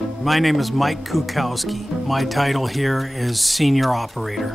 My name is Mike Kukowski. My title here is Senior Operator.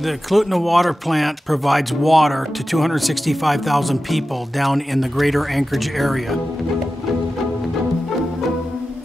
The Eklutna Water Plant provides water to 265,000 people down in the greater Anchorage area.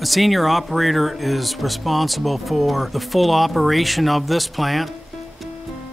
A senior operator is responsible for the full operation of this plant.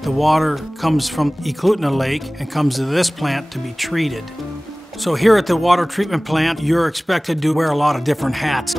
The water comes from Eklutna Lake and comes to this plant to be treated. So here at the water treatment plant, you're expected to wear a lot of different hats.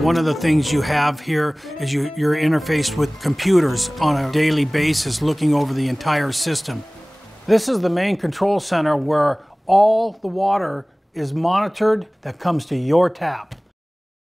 One of the things you have here is you, you're interfaced with computers on a daily basis looking over the entire system. This is the main control center where all the water is monitored that comes to your tap.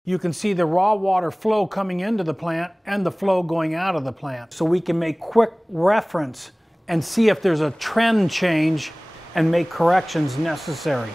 You can see the raw water flow coming into the plant and the flow going out of the plant. So we can make quick reference and see if there's a trend change and make corrections necessary.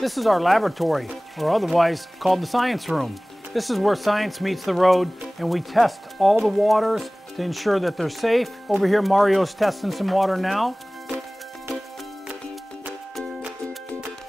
This is our laboratory, or otherwise called the science room. This is where science meets the road and we test all the waters to ensure that they're safe. Over here, Mario's testing some water now.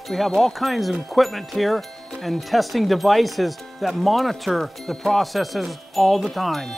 We have all kinds of equipment here and testing devices that monitor the processes all the time.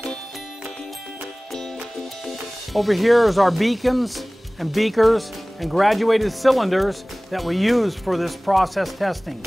Over here is our beacons and beakers and graduated cylinders that we use for this process testing.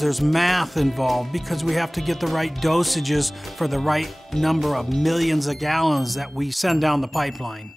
There's math involved because we have to get the right dosages for the right number of millions of gallons that we send down the pipeline.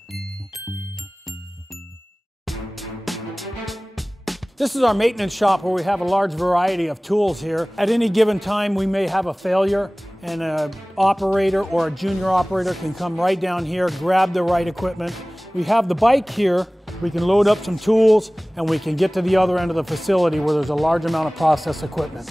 This is our maintenance shop where we have a large variety of tools here. At any given time, we may have a failure and an operator or a junior operator can come right down here, grab the right equipment. We have the bike here. We can load up some tools and we can get to the other end of the facility where there's a large amount of process equipment.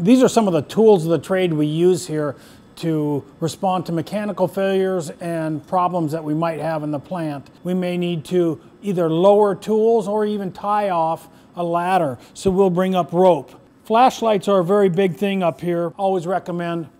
These are some of the tools of the trade we use here to respond to mechanical failures and problems that we might have in the plant. We may need to either lower tools or even tie off a ladder, so we'll bring up rope. Flashlights are a very big thing up here. Always recommend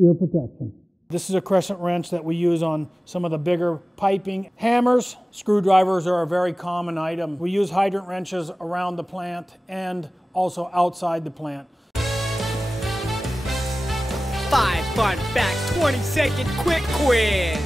ear protection. This is a crescent wrench that we use on some of the bigger piping. Hammers, screwdrivers are a very common item. We use hydrant wrenches around the plant and also outside the plant. Five fun facts, 20 second quick quiz.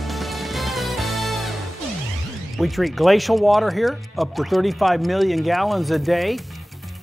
We treat glacial water here, up to 35 million gallons a day.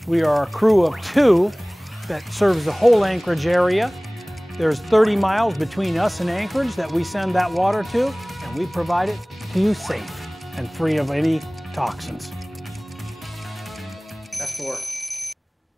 We are a crew of two that serves the whole Anchorage area. There's 30 miles between us and Anchorage that we send that water to, and we provide it to you safe and free of any toxins. That's four.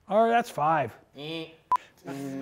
All right, that's five. Mm.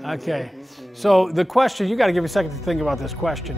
Okay, so the question, you got to give me a second to think about this question.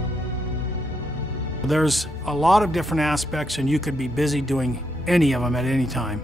There's a lot of different aspects, and you could be busy doing any of them at any time.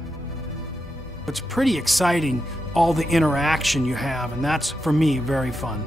It's pretty exciting, all the interaction you have, and that's, for me, very fun.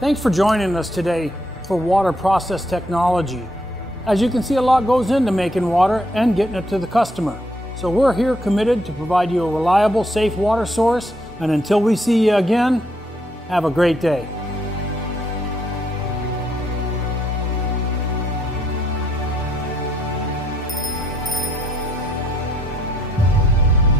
Thanks for joining us today for Water Process Technology. As you can see, a lot goes into making water and getting it to the customer. So we're here committed to provide you a reliable, safe water source. And until we see you again, have a great day.